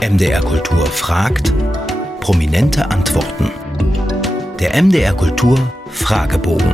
MDR Kultur fragt, prominente Antworten. Der MDR Kultur Fragebogen.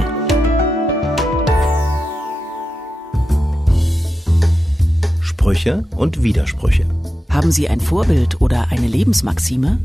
Sprüche und Widersprüche. Haben Sie ein Vorbild oder eine Lebensmaxime?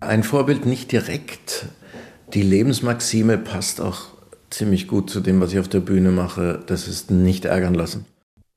Ein Vorbild nicht direkt. Die Lebensmaxime passt auch ziemlich gut zu dem, was ich auf der Bühne mache. Das ist nicht ärgern lassen.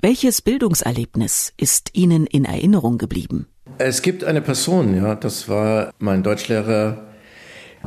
Welches Bildungserlebnis ist Ihnen in Erinnerung geblieben? Es gibt eine Person, ja, das war mein Deutschlehrer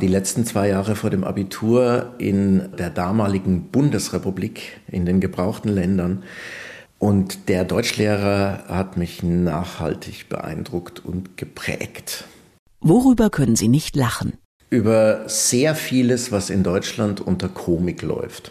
die letzten zwei Jahre vor dem Abitur in der damaligen Bundesrepublik, in den gebrauchten Ländern. Und der Deutschlehrer hat mich nachhaltig beeindruckt und geprägt. Worüber können Sie nicht lachen? Über sehr vieles, was in Deutschland unter Komik läuft.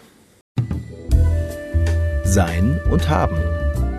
Sein und haben.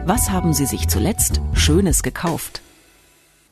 Was haben Sie sich zuletzt Schönes gekauft?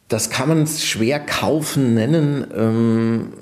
Das kann man schwer kaufen nennen, ähm,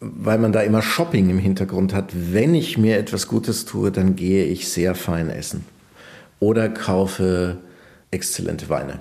weil man da immer Shopping im Hintergrund hat. Wenn ich mir etwas Gutes tue, dann gehe ich sehr fein essen oder kaufe exzellente Weine.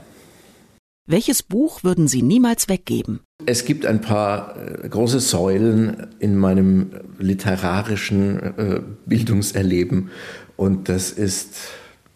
Welches Buch würden Sie niemals weggeben? Es gibt ein paar äh, große Säulen in meinem literarischen äh, Bildungserleben und das ist,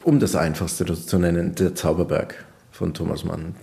um das Einfachste zu nennen, der Zauberberg von Thomas Mann,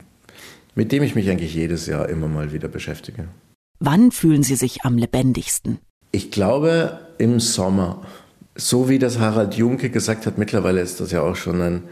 mit dem ich mich eigentlich jedes Jahr immer mal wieder beschäftige. Wann fühlen Sie sich am lebendigsten? Ich glaube im Sommer. So wie das Harald Junke gesagt hat, mittlerweile ist das ja auch schon ein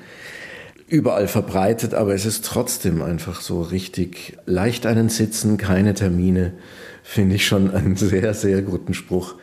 überall verbreitet, aber es ist trotzdem einfach so richtig leicht einen Sitzen, keine Termine, finde ich schon einen sehr, sehr guten Spruch.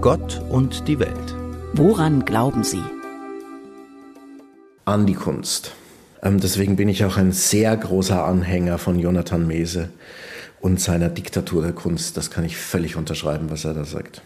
Gott und die Welt. Woran glauben Sie? An die Kunst. Ähm, deswegen bin ich auch ein sehr großer Anhänger von Jonathan Mese und seiner Diktatur der Kunst. Das kann ich völlig unterschreiben, was er da sagt.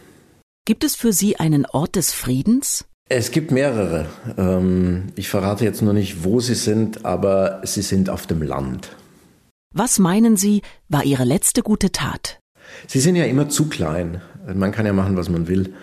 Gibt es für Sie einen Ort des Friedens? Es gibt mehrere. Ähm, ich verrate jetzt nur nicht, wo sie sind, aber sie sind auf dem Land. Was meinen Sie, war Ihre letzte gute Tat? Sie sind ja immer zu klein. Man kann ja machen, was man will.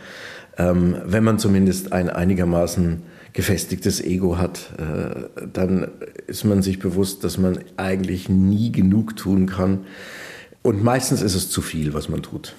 Ähm, wenn man zumindest ein einigermaßen gefestigtes Ego hat, äh, dann ist man sich bewusst, dass man eigentlich nie genug tun kann. Und meistens ist es zu viel, was man tut.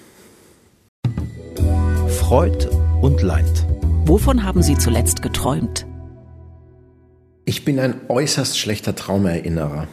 Freud und Leid. Wovon haben Sie zuletzt geträumt? Ich bin ein äußerst schlechter Traumerinnerer.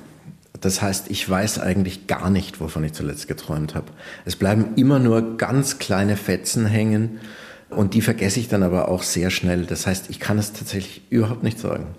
Das heißt, ich weiß eigentlich gar nicht, wovon ich zuletzt geträumt habe. Es bleiben immer nur ganz kleine Fetzen hängen und die vergesse ich dann aber auch sehr schnell. Das heißt, ich kann es tatsächlich überhaupt nicht sagen.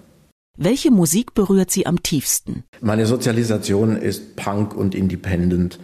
Welche Musik berührt Sie am tiefsten? Meine Sozialisation ist Punk und Independent.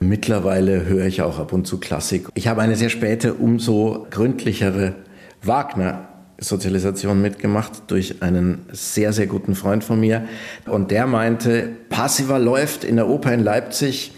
Mittlerweile höre ich auch ab und zu Klassik. Ich habe eine sehr späte, umso gründlichere Wagner-Sozialisation mitgemacht durch einen sehr, sehr guten Freund von mir. Und der meinte, Passiver läuft in der Oper in Leipzig.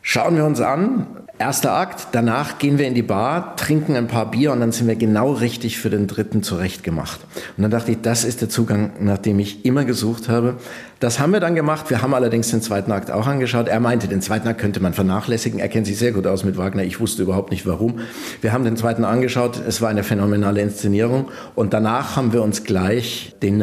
Schauen wir uns an, Erster Akt, danach gehen wir in die Bar, trinken ein paar Bier und dann sind wir genau richtig für den dritten zurechtgemacht. Und dann dachte ich, das ist der Zugang, nach dem ich immer gesucht habe. Das haben wir dann gemacht. Wir haben allerdings den zweiten Akt auch angeschaut. Er meinte, den zweiten Akt könnte man vernachlässigen. Er kennt sich sehr gut aus mit Wagner. Ich wusste überhaupt nicht warum. Wir haben den zweiten angeschaut. Es war eine phänomenale Inszenierung. Und danach haben wir uns gleich den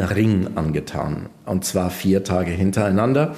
Ring angetan. Und zwar vier Tage hintereinander.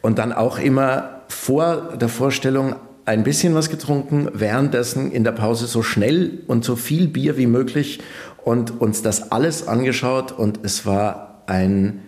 Und dann auch immer vor der Vorstellung ein bisschen was getrunken, währenddessen in der Pause so schnell und so viel Bier wie möglich und uns das alles angeschaut und es war ein,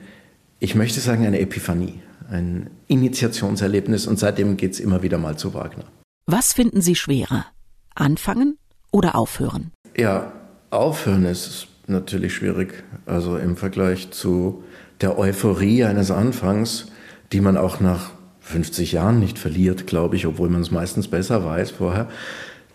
ich möchte sagen, eine Epiphanie, ein Initiationserlebnis und seitdem geht es immer wieder mal zu Wagner. Was finden Sie schwerer? Anfangen oder aufhören? Ja, aufhören ist natürlich schwierig. Also im Vergleich zu der Euphorie eines Anfangs, die man auch nach 50 Jahren nicht verliert, glaube ich, obwohl man es meistens besser weiß vorher.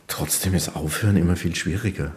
Trotzdem ist Aufhören immer viel schwieriger.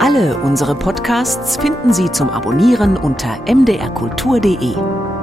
Alle unsere Podcasts finden Sie zum Abonnieren unter mdrkultur.de.